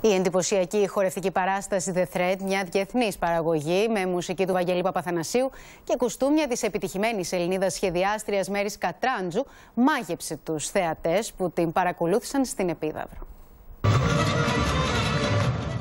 Η εντυπωσιακή χορευτική παράσταση The Thread, μια διεθνής παραγωγή με μουσική του Βαγγέλη Παπαθανασίου και κουστούμια της επιτυχημένης Ελληνίδας σχεδιάστριας Μέρης Κατράντζου, μάγεψε τους θεατές που την παρακολούθησαν στην Επίδαυρο.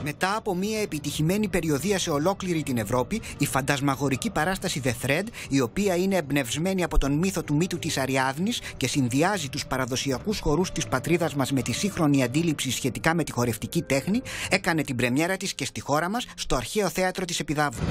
Μετά από μια επιτυχημένη περιοδία σε ολόκληρη την Ευρώπη, η φαντασμαγορική παράσταση The Thread, η οποία είναι εμπνευσμένη από τον μύθο του μύτου της Αριάδνης και συνδυάζει τους παραδοσιακούς χορούς της πατρίδας μας με τη σύγχρονη αντίληψη σχετικά με τη χορευτική τέχνη, έκανε την πρεμιέρα της και στη χώρα μας, στο αρχαίο θέατρο της Επιδάβου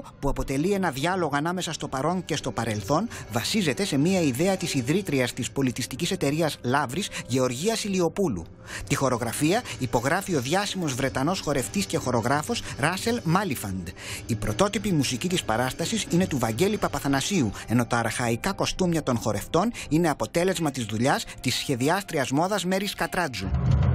έργο, που αποτελεί ένα διάλογο ανάμεσα στο παρόν και στο παρελθόν, βασίζεται σε μια ιδέα της ιδρύτριας της πολιτιστικής εταιρείας Λαύρης, Γεωργίας Ηλιοπούλου. Τη χορογραφία υπογράφει ο διάσημος Βρετανός χορευτής και χορογράφος Ράσελ Μάλιφαντ. Η πρωτότυπη μουσική της παράστασης είναι του Βαγγέλη Παπαθανασίου, ενώ τα αρχαϊκά κοστούμια των χορευτών είναι αποτέλεσμα της δουλειάς της σχεδιάστριας μόδας Μέρης Κατράτζου.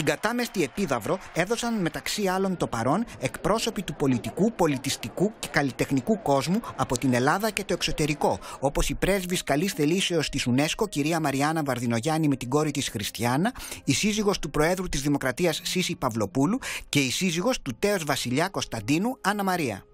Στην κατάμεστη επίδαυρο έδωσαν μεταξύ άλλων το παρόν εκπρόσωποι του πολιτικού, πολιτιστικού και καλλιτεχνικού κόσμου από την Ελλάδα και το εξωτερικό, όπως η πρέσβης καλής θελήσεως της UNESCO, κυρία Μαριάννα Βαρδινογιάννη με την κόρη της Χριστιανά, η σύζυγος του Προέδρου της Δημοκρατίας Σύση Παυλοπούλου και η σύζυγος του τέος βασιλιά Κωνσταντίνου Άννα Μαρία.